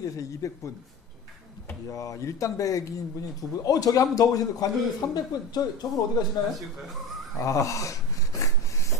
계세요. 200분. 이야, 일당백인 분이 두 분. 어, 저기 한 분 더 오시는데 관중이 300분. 저 저분 어디 가시나요? 아.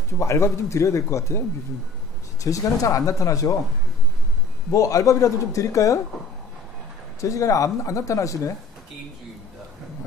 좀 알바비 좀 드려야 될 것 같아요. 제 시간에 잘 안 나타나셔. 뭐 알바비라도 좀 드릴까요? 제 시간에 안, 안 나타나시네. 게임 중입니다.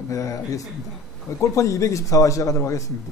네, 알겠습니다. 골퍼니 224화 시작하도록 하겠습니다.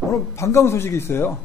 오늘 반가운 소식이 있어요.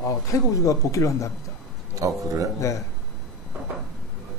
아, 타이거 우즈가 복귀를 한답니다. 아 그래요? 네.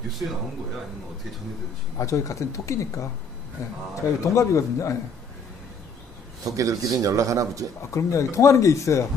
뉴스에 나온 거예요? 아니면 어떻게 전해 들으신 거예요? 아, 저희 같은 토끼니까. 네. 아, 저희 동갑이거든요. 네. 토끼들끼리는 연락하나 보지? 아, 그럼요. 통하는 게 있어요.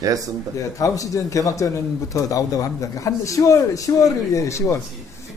네. 예, 씁니다. 예, 다음 시즌 개막전부터 나온다고 합니다. 한 10월 10월을 예, 10월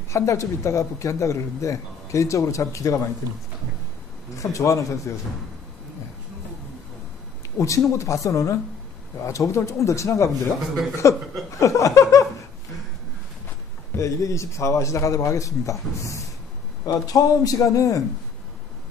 한 달 좀 있다가 복귀한다 그러는데 개인적으로 참 기대가 많이 됩니다. 참 좋아하는 선수여서. 예. 오 치는 것도 봤어 너는? 아, 저보다는 조금 더 친한가 본데요? 네, 224화 시작하도록 하겠습니다. 어, 처음 시간은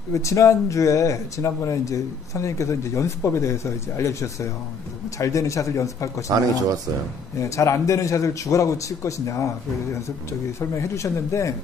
그 지난주에 지난번에 이제 선생님께서 이제 연습법에 대해서 이제 알려주셨어요. 잘 되는 샷을 연습할 것이냐, 반응이 좋았어요. 예, 잘 안 되는 샷을 죽어라고 칠 것이냐, 그 연습 저기 설명해 주셨는데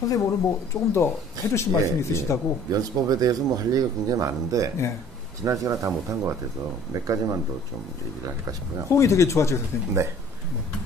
선생님 오늘 뭐 조금 더 해주실 말씀이 예, 있으시다고. 예. 연습법에 대해서 뭐 할 얘기가 굉장히 많은데 예. 지난 시간에 다 못한 것 같아서 몇 가지만 더 좀 얘기를 할까 싶고요. 호응이 되게 좋았죠, 선생님. 네. 그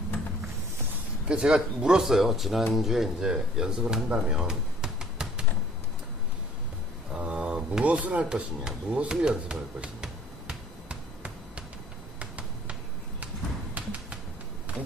래서 제가 물었어요. 지난주에 이제 연습을 한다면 어, 무엇을 할 것이냐, 무엇을 연습할 것이냐.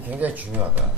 굉장히 중요하다.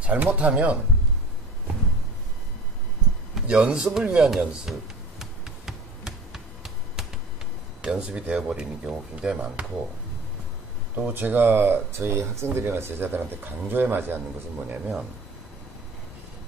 잘못하면 연습을 위한 연습, 연습이 되어버리는 경우 굉장히 많고 또 제가 저희 학생들이나 제자들한테 강조해 마지 않는 것은 뭐냐면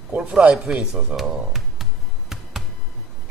골프 라이프에 있어서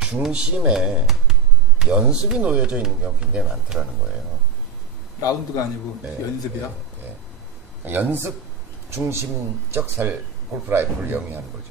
중심에 연습이 놓여져 있는 경우가 굉장히 많더라는 거예요. 라운드가 아니고 네, 연습이요. 예, 예. 연습 중심적 살 골프 라이프를 영위하는 거죠.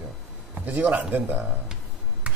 근데 이건 안 된다.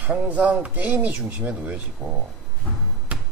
항상 게임이 중심에 놓여지고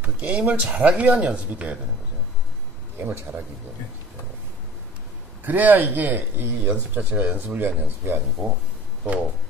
그 게임을 잘하기 위한 연습이 돼야 되는 거죠. 게임을 잘하기. 연습이 돼야 돼요. 그래야 이게 이 연습 자체가 연습을 위한 연습이 아니고 또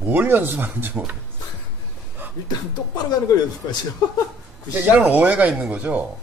뭘 연습하는지 모르겠어요. 일단 똑바로 가는 걸 연습하죠. 그러니까 이런 오해가 있는 거죠.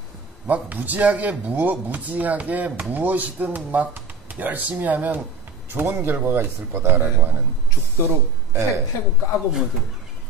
막 무지하게 무어, 무지하게 무엇이든 막 열심히 하면 좋은 결과가 있을 거다라고 네. 하는. 죽도록 네. 패, 고 까고 뭐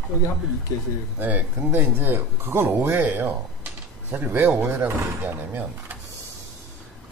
여기 한분 계세요. 네, 근데 이제 그건 오해예요. 사실 왜 오해라고 얘기하냐면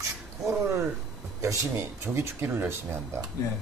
축구를 열심히 조기 축기를 열심히 한다. 예.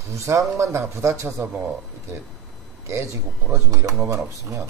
부상만 당 부다쳐서 뭐 이렇게 깨지고 부러지고 이런 것만 없으면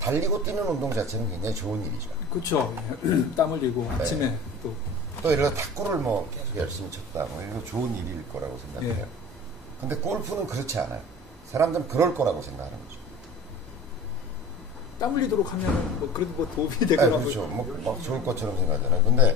달리고 뛰는 운동 자체는 굉장히 좋은 일이죠. 그렇죠. 땀 흘리고 아침에 또또 이런 탁구를 뭐 계속 열심히 쳤다. 뭐 이거 좋은 일일 거라고 생각해요. 예. 근데 골프는 그렇지 않아요. 사람들은 그럴 거라고 생각하는 거죠. 땀 흘리도록 하면 뭐 그래도 뭐 도움이 아, 되거나 그렇죠. 뭐, 막 좋을 것처럼 생각하잖아요. 근데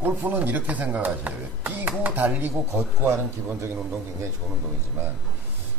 골프는 이렇게 생각하셔야 돼요. 뛰고 달리고 걷고 하는 기본적인 운동 굉장히 좋은 운동이지만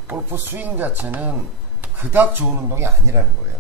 골프 스윙 자체는 그닥 좋은 운동이 아니라는 거예요.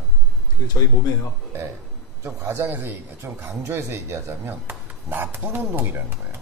그 저희 몸에요. 예. 좀 과장해서 얘기, 좀 강조해서 얘기하자면 나쁜 운동이라는 거예요.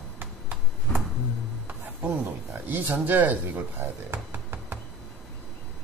나쁜 운동이다. 이 전제에서 이걸 봐야 돼요.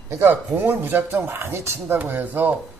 그러니까 공을 무작정 많이 친다고 해서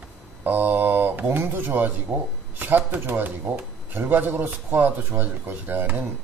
어, 몸도 좋아지고 샷도 좋아지고 결과적으로 스코어도 좋아질 것이라는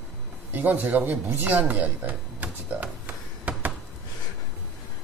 이건 제가 보기엔 무지한 이야기다. 무지다.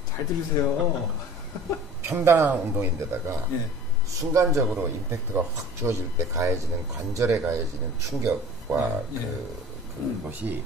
잘 들으세요. 편당한 운동인데다가 예. 순간적으로 임팩트가 확 주어질 때 가해지는 관절에 가해지는 충격과 예, 예. 그, 그것이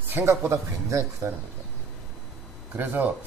생각보다 굉장히 크다는 거죠. 그래서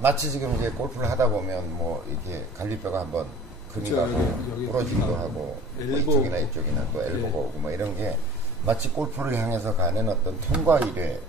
마치 지금 이제 골프를 하다 보면 뭐 이렇게 갈비뼈가 한번 금이 그쵸, 가고 여기, 여기 부러지기도 하고 뭐 이쪽이나. 이쪽이나 또 엘보가 예. 오고 뭐 이런 게 마치 골프를 향해서 가는 어떤 통과 의뢰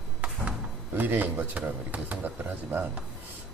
의뢰인 것처럼 이렇게 생각을 하지만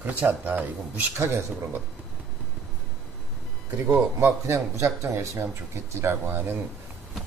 그렇지 않다. 이건 무식하게 해서 그런 것. 그리고 막 그냥 무작정 열심히 하면 좋겠지라고 하는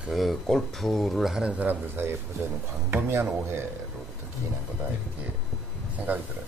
그 골프를 하는 사람들 사이에 퍼져 있는 광범위한 오해로 부터 기인한 거다 이렇게 생각이 들어요.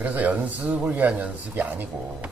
그래서 연습을 위한 연습이 아니고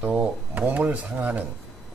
또 몸을 상하는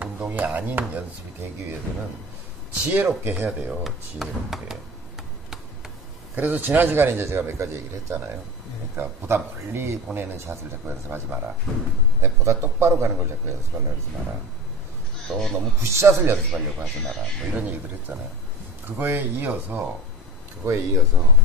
운동이 아닌 연습이 되기 위해서는 지혜롭게 해야 돼요. 지혜롭게. 그래서 지난 시간에 이제 제가 몇 가지 얘기를 했잖아요. 그러니까 보다 멀리 보내는 샷을 자꾸 연습하지 마라. 네, 보다 똑바로 가는 걸 자꾸 연습하려고 하지 마라. 또 너무 굿샷을 연습하려고 하지 마라. 뭐 이런 얘기들 했잖아요. 그거에 이어서 그거에 이어서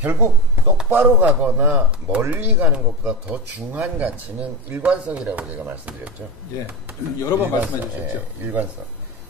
결국 똑바로 가거나 멀리 가는 것보다 더 중요한 가치는 일관성이라고 제가 말씀드렸죠. 예. 여러 번 일관성, 말씀해 주셨죠. 예, 일관성.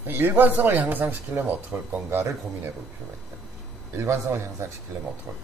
일관성을 향상시키려면 어떻게 할 건가를 고민해 볼 필요가 있다. 일관성을 향상시키려면 어떻게 할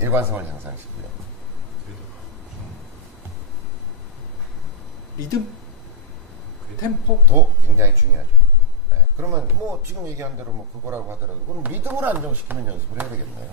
일관성을 향상시키려면. 리듬, 템포. 도 굉장히 중요하죠. 예, 그러면 뭐 지금 얘기한 대로 뭐 그거라고 하더라도 그럼 리듬을 안정시키는 연습을 해야 되겠네요.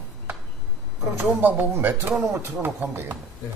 그럼 좋은 방법은 메트로놈을 틀어놓고 하면 되겠네. 네.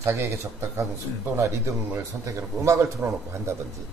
자기에게 적당한 속도나 리듬을 선택해놓고 음악을 틀어놓고 한다든지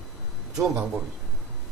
좋은 방법이죠.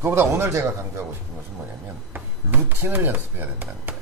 그보다 오늘 제가 강조하고 싶은 것은 뭐냐면 루틴을 연습해야 된다는 거예요.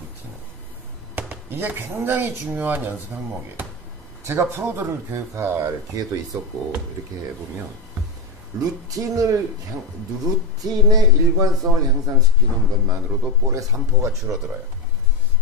루틴을. 이게 굉장히 중요한 연습 항목이에요. 제가 프로들을 교육할 기회도 있었고 이렇게 해보면 루틴을 향- 루틴의 일관성을 향상시키는 것만으로도 볼의 산포가 줄어들어요.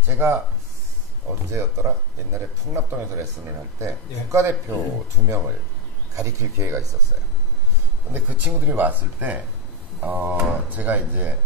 제가 언제였더라? 옛날에 풍납동에서 레슨을 할때 예. 국가대표 두 명을 가리킬 기회가 있었어요. 근데 그 친구들이 왔을 때, 어, 제가 이제,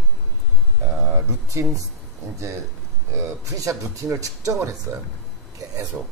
어, 루틴, 이제, 어, pre-shot 루틴을 측정을 했어요. 계속.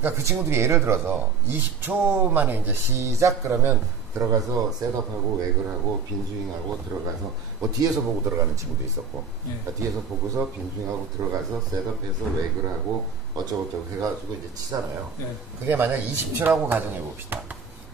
그러니까 그 친구들이 예를 들어서 20초 만에 이제 시작 그러면 들어가서 setup하고 waggle하고 빈스윙하고 들어가서 뭐 뒤에서 보고 들어가는 친구도 있었고 예. 그러니까 뒤에서 보고서 빈스윙하고 들어가서 setup해서 waggle하고 어쩌고저쩌고 해가지고 이제 치잖아요. 예. 그게 만약 20초라고 가정해 봅시다.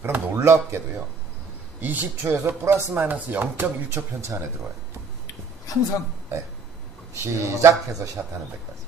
그럼 놀랍게도요. 20초에서 플러스 마이너스 0.1초 편차 안에 들어와요. 항상. 네. 시작해서 샷하는 데까지.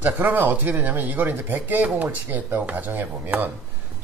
자, 그러면 어떻게 되냐면 이걸 이제 100개의 공을 치게 했다고 가정해 보면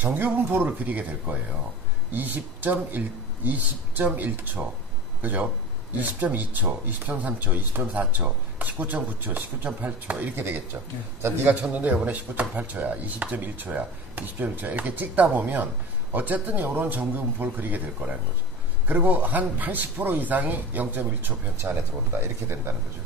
정규 분포를 그리게 될 거예요. 20.1, 20.1초. 그죠? 20.2초, 20.3초, 20.4초, 19.9초, 19.8초 이렇게 되겠죠. 자, 네가 쳤는데 이번에 19.8초야, 20.1초야, 20.1초야 이렇게 찍다 보면 어쨌든 이런 정규 분포를 그리게 될 거라는 거죠. 그리고 한 80% 이상이 0.1초 편차 안에 들어온다 이렇게 된다는 거죠.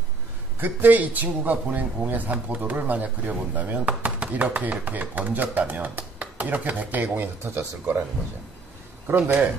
그때 이 친구가 보낸 공의 산포도를 만약 그려본다면 이렇게 이렇게 번졌다면 이렇게 100개의 공이 흩어졌을 거라는 거죠. 그런데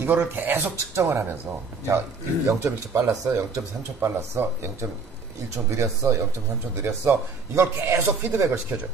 이거를 계속 측정을 하면서 자 0.1초 빨랐어 0.3초 빨랐어 0.1초 느렸어 0.3초 느렸어 이걸 계속 피드백을 시켜줘요.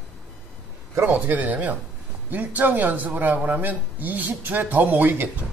그럼 어떻게 되냐면 일정 연습을 하고 나면 20초에 더 모이겠죠.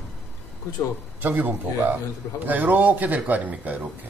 그렇죠. 정규 분포가. 예, 그러니까 이렇게 될 거 아닙니까? 이렇게.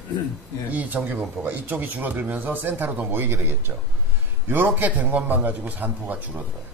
예. 이 정규 분포가. 이쪽이 줄어들면서 센터로 더 모이게 되겠죠 이렇게 된 것만 가지고 산포가 줄어들어요.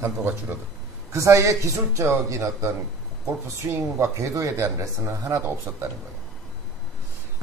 산포가 줄어들어 그 사이에 기술적인 어떤 골프 스윙과 궤도에 대한 레슨은 하나도 없었다는 거예요.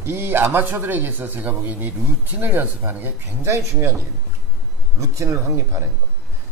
이 아마추어들에게 있어서 제가 보기엔 이 루틴을 연습하는 게 굉장히 중요한 일입니다. 루틴을 확립하는 것.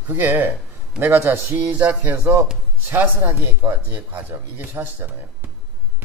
그게 내가 자 시작해서 샷을 하기까지의 과정. 이게 샷이잖아요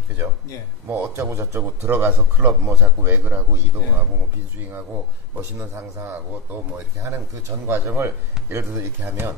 그죠? 예. 뭐 어쩌고 저쩌고 들어가서 클럽 뭐 자꾸 웨글 하고 이동하고 뭐 빈스윙하고 멋있는 상상하고 또 뭐 이렇게 하는 그 전 과정을 예를 들어서 이렇게 하면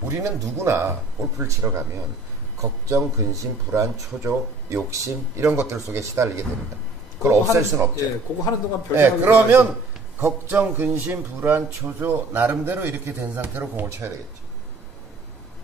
우리는 누구나 골프를 치러 가면 걱정, 근심, 불안, 초조, 욕심 이런 것들 속에 시달리게 됩니다. 그걸 없앨 하는- 수는 없죠. 예, 그거 하는 동안 별 네, 생각이 그러면 들어야지. 걱정, 근심, 불안, 초조 나름대로 이렇게 된 상태로 공을 쳐야 되겠죠.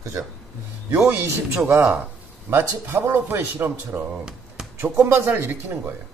그죠? 요 20초가 마치 파블로프의 실험처럼 조건 반사를 일으키는 거예요.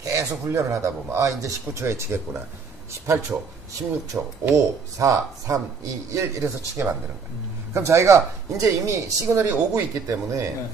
계속 훈련을 하다 보면 아 이제 19초에 치겠구나. 18초, 16초, 5, 4, 3, 2, 1 이래서 치게 만드는 거예요. 그럼 자기가 이제 이미 시그널이 오고 있기 때문에 네.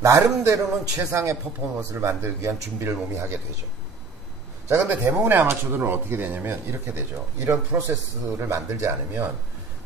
나름대로는 최상의 퍼포먼스를 만들기 위한 준비를 몸이 하게 되죠. 자, 근데 대부분의 아마추어들은 어떻게 되냐면 이렇게 되죠. 이런 프로세스를 만들지 않으면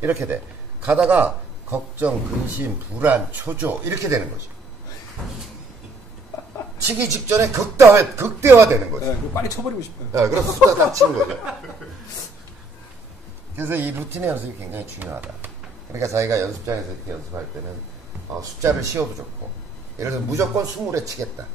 이렇게 돼. 가다가 걱정, 근심, 불안, 초조 이렇게 되는 거죠. 치기 직전에 극대화, 극대화되는 거죠. 예, 그거 빨리 쳐버리고 싶어요. 네, 그래서 숫자 딱 치는 거죠. 그래서 이 루틴의 연습이 굉장히 중요하다. 그러니까 자기가 연습장에서 이렇게 연습할 때는 어, 숫자를 씌워도 좋고, 예를 들어서 무조건 20에 치겠다.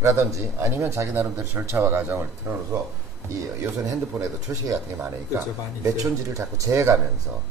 라든지 아니면 자기 나름대로 절차와 과정을 틀어놓어서 이 요즘 핸드폰에도 초시계 같은 게 많으니까 그렇죠, 많이 몇 있어요. 촌지를 자꾸 재가면서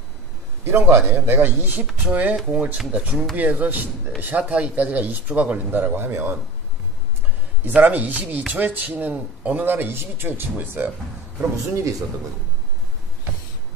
이런 거 아니에요? 내가 20초에 공을 친다. 준비해서 시- 샷하기까지가 20초가 걸린다라고 하면 이 사람이 22초에 치는 어느 날은 22초에 치고 있어요. 그럼 무슨 일이 있었던 거죠?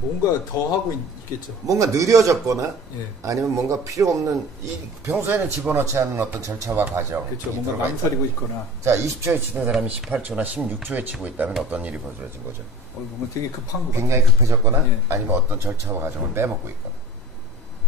뭔가 더 하고 있, 겠죠 뭔가 느려졌거나 예. 아니면 뭔가 필요 없는 이 평소에는 집어넣지 않는 어떤 절차와 과정 그렇죠. 이 뭔가. 망설이고 있거나 자 20초에 치는 사람이 18초나 16초에 치고 있다면 어떤 일이 벌어진 거죠? 어, 뭔가 되게 급한 것 같아요. 굉장히 급해졌거나 예. 아니면 어떤 절차와 과정을 빼먹고 있거나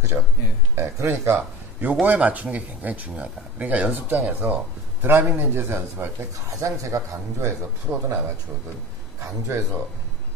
그죠? 예. 예, 그러니까 요거에 맞추는 게 굉장히 중요하다. 그러니까 연습장에서 driving range에서 연습할 때 가장 제가 강조해서 프로든 아마추어든 강조해서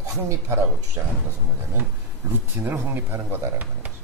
확립하라고 주장하는 것은 뭐냐면 루틴을 확립하는 거다라고 하는 거죠.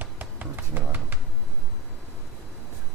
루틴을 확립.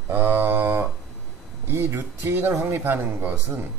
어, 이 루틴을 확립하는 것은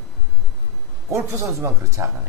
골프 선수만 그렇지 않아요.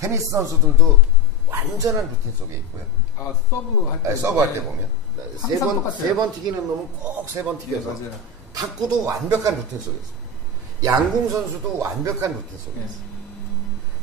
테니스 선수들도 완전한 루틴 속에 있고요. 아 서브 할 때. 아니, 서브 할 때 보면 세 번. 세 번 튀기는 놈은 꼭 세 번 튀겨서 네. 탁구도 완벽한 루틴 속에 있어요. 양궁 선수도 완벽한 루틴 속에 예. 있어요.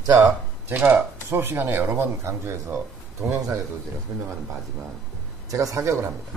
자, 제가 수업 시간에 여러 번 강조해서 동영상에서 제가 설명하는 바지만 제가 사격을 합니다.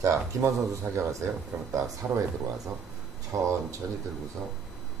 자, 김원 선수 사격하세요. 그러면 딱 사로에 들어와서 천천히 들고서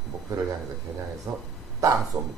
목표를 향해서 겨냥해서 딱 쏩니다.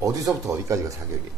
어디서부터 어디까지가 사격이에요?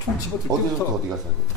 총 집어 들 어디서부터 때부터 어디가 사격이에요?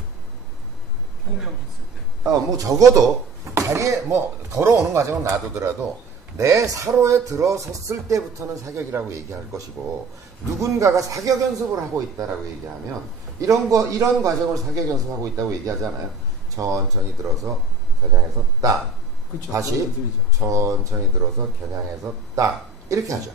때. 어, 뭐 적어도 자리에 뭐 걸어오는 과정은 놔두더라도 내 사로에 들어섰을 때부터는 사격이라고 얘기할 것이고 누군가가 사격 연습을 하고 있다라고 얘기하면 이런 거 이런 과정을 사격 연습하고 있다고 얘기하잖아요. 천천히 들어서 겨냥해서 딱 그쵸, 다시. 천천히 들어서 겨냥해서 딱 이렇게 하죠.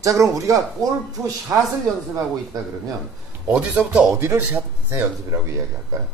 자 그럼 우리가 골프 샷을 연습하고 있다 그러면 어디서부터 어디를 샷의 연습이라고 이야기할까요?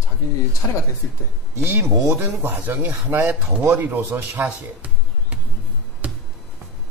자기 차례가 됐을 때. 이 모든 과정이 하나의 덩어리로서 샷이에요.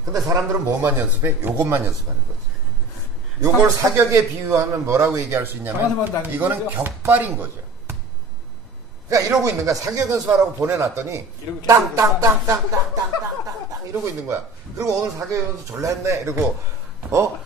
근데 사람들은 뭐만 연습해? 요것만 연습하는 거지. 요걸 사격에 비유하면 뭐라고 얘기할 수 있냐면 이거는. 격발인 거죠. 그러니까 이러고 있는 거야. 사격 연습하라고 보내놨더니 이러고 땅땅땅땅땅땅땅땅 이러고 있는 거야. 그리고 오늘 사격 연습 졸라 했네. 이러고 어?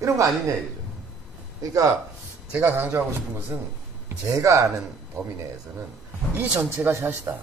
이런 거 아니냐 이거죠. 그러니까 제가 강조하고 싶은 것은 제가 아는 범위 내에서는 이 전체가 샷이다.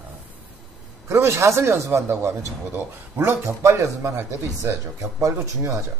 그러면 샷을 연습한다고 하면 적어도 물론 격발 연습만 할 때도 있어야죠. 격발도 중요하죠.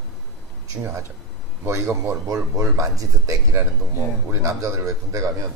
중요하죠. 뭐 이건 뭘 뭘 뭘 만지듯 땡기라는 둥뭐 예, 우리 뭐. 남자들 왜 군대 가면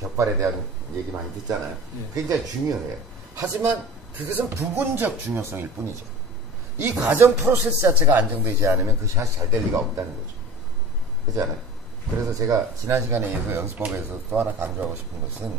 격발에 대한 얘기 많이 듣잖아요. 예. 굉장히 중요해요. 하지만 그것은 부분적 중요성일 뿐이죠. 이 과정 프로세스 자체가 안정되지 않으면 그 샷이 잘 될 리가 없다는 거죠. 그렇잖아요. 그래서 제가 지난 시간에 이어서 연습법에서 또 하나 강조하고 싶은 것은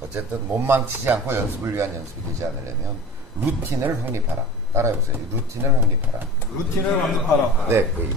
어쨌든 못 망치지 않고 연습을 위한 연습이 되지 않으려면 루틴을 확립하라. 따라해보세요. 루틴을 확립하라. 루틴을 확립하라. 네, 그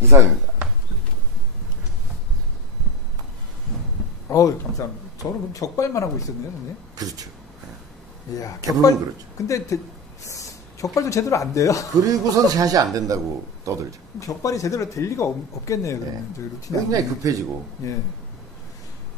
이상입니다. 어우, 감사합니다. 저는 그럼 격발만 하고 있었네요, 선생님. 그렇죠. 이야, 그건 격발. 그렇죠. 근데 대- 격발도 제대로 안 돼요. 그리고선 샷이 안 된다고 떠들죠. 격발이 제대로 될 리가 없, 없겠네요, 그러면. 저기 루틴이. 안 굉장히. 급해지고. 예.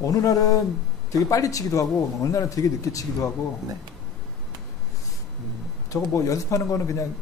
어느 날은 되게 빨리 치기도 하고, 어느 날은 되게 늦게 치기도 하고, 네. 저거 뭐 연습하는 거는 그냥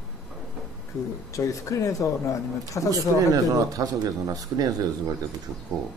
그 저희 스크린에서나 아니면 뭐 타석에서 할 스크린에서나 타석에서나 스크린에서 연습할 때도 좋고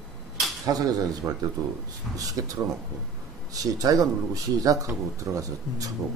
타석에서 연습할 때도 시계 틀어놓고 시 자기가 누르고 시작하고 들어가서 쳐보고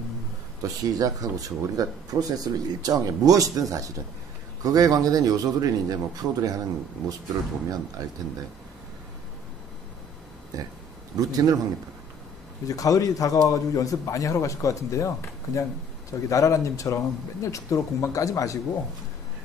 또 시작하고 쳐보고 그러니까 프로세스를 일정하게 무엇이든 사실은 그거에 관계된 요소들은 이제 뭐 프로들이 하는 모습들을 보면 알 텐데 네. 루틴을 확립하라 이제 가을이 다가와가지고 연습 많이 하러 가실 것 같은데요. 그냥 저기 나라라님처럼 맨날 죽도록 공만 까지 마시고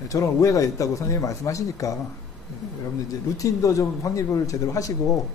네, 저런 오해가 있다고 선생님이 말씀하시니까 네, 여러분들 이제 루틴도 좀 확립을 제대로 하시고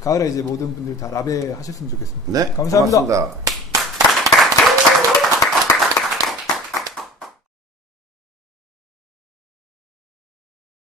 가을에 이제 모든 분들 다 라베 하셨으면 좋겠습니다. 네 감사합니다. 고맙습니다.